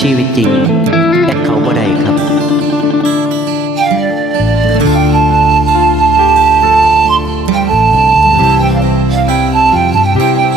ชีวิตจริงแต่เขาบ่ได้ครับ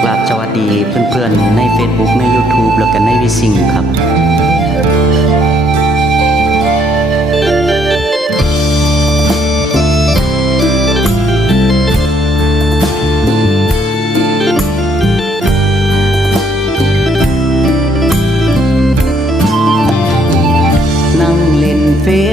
กราบสวัสดีเพื่อนๆ ใน Facebook ใน YouTube แล้วกันในวิสิงครับ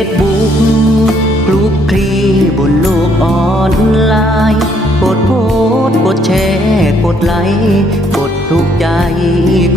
ซบุ๊กคลุกคลีบนโลกออนไลน์ กดโพส์กดแชร์กดไลค์กดถูกใจ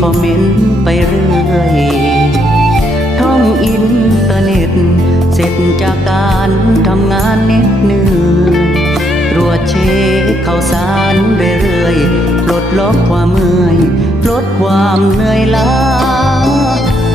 คอมเมนต์ไปเรื่อยท่องอินเทอร์เน็ต เสร็จจากการทำงานเน็ดเหนื่อยตรวจเช็คข่าวสารเรื่อยๆ ลดล็อกความเมื่อย ลดความเหนื่อยล้า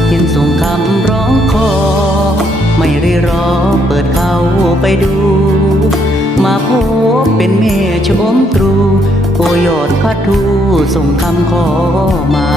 เห็นส่งคำร้องขอ รีรอเปิดเข้าไปดู มาพบเป็นแม่ชมตรู โอยอดพัดทูส่งคำขอมา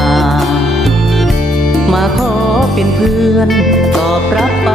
มาขอเป็นเพื่อน ตอบรับไป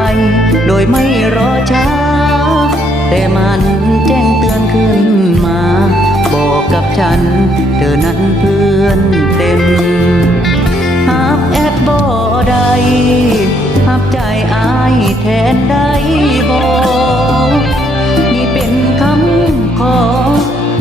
โดยไม่รอช้า แต่มันแจ้งเตือนขึ้นมา บอกกับฉัน เธอนั้นเพื่อนเต็มหับแอดบ่ได้ นได้บอกนี่เป็นคำขอ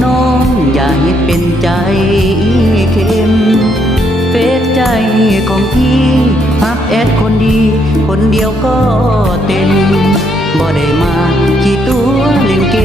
น้องอย่าเฮ็ดเป็นใจเข็ม เฟซใจของพี่ฮักแอดคนดี คนเดียวก็เต็มบ่ได้มาขี่ตัวเล่นเกม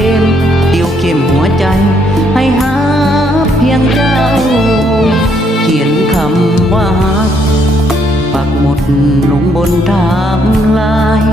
ลงบนทางลาย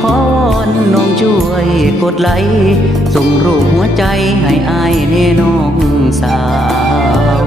ขอวอนน้องช่วยกดไลค์ส่งรูปหัวใจให้อายแน่น้องสาว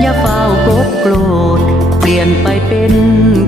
อย่าเฝ้ากดโกรธ เปลี่ยนไปเป็น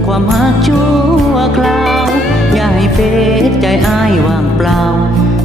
ความหักชั่วคราว อย่าให้เฟซใจอ้ายว่างเปล่า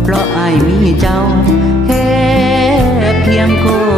เพราะอ้ายมีเจ้า แค่เพียงคน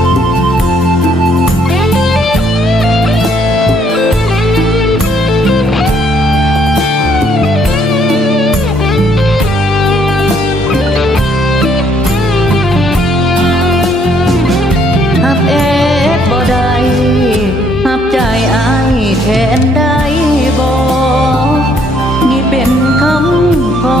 ขอ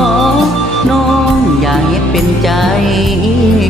น้องอย่าเฮ็ดเป็นใจ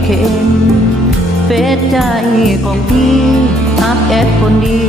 เข้มเฟซใจของพี่หับแอดคนดี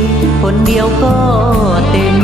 คนเดียวก็เต็ม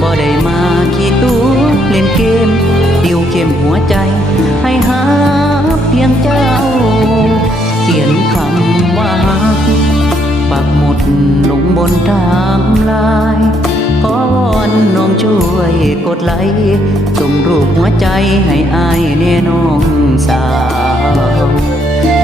บ่ได้มาขี่ตัวเล่นเกมดิวเข้มหัวใจ ให้หาเพียงเจ้า เขียนคำว่าปักหมุดลงบนทม์ไลน์ ขอวอนน้องช่วยกดไลค์ส่งรูปหัวใจให้อายแน่น้องสาว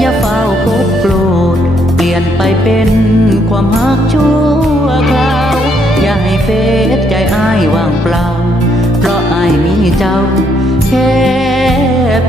อย่าเฝ้ากดโกรธเปลี่ยนไปเป็นความฮักชั่วคราว อย่าให้เฟซใจอายว่างเปล่า เพราะอายมีเจ้าแค่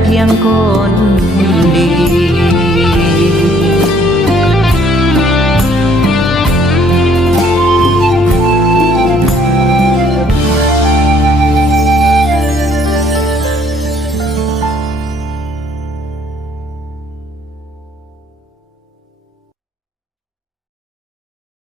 เพียงคนเดี